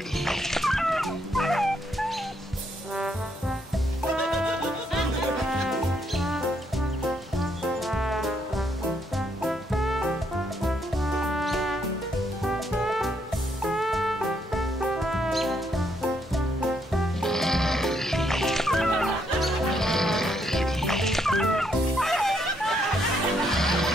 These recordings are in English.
Oh.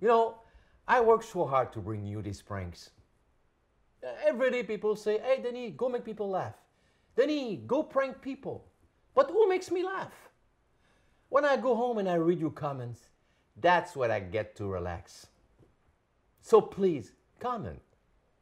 You know, I work so hard to bring you these pranks. Every day people say, hey, Denis, go make people laugh. Denis, go prank people. But who makes me laugh? When I go home and I read your comments, that's when I get to relax. So please, comment.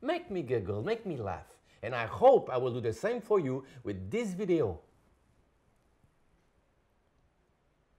Make me giggle, make me laugh. And I hope I will do the same for you with this video.